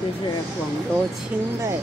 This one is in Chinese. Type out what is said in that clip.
就是广州清代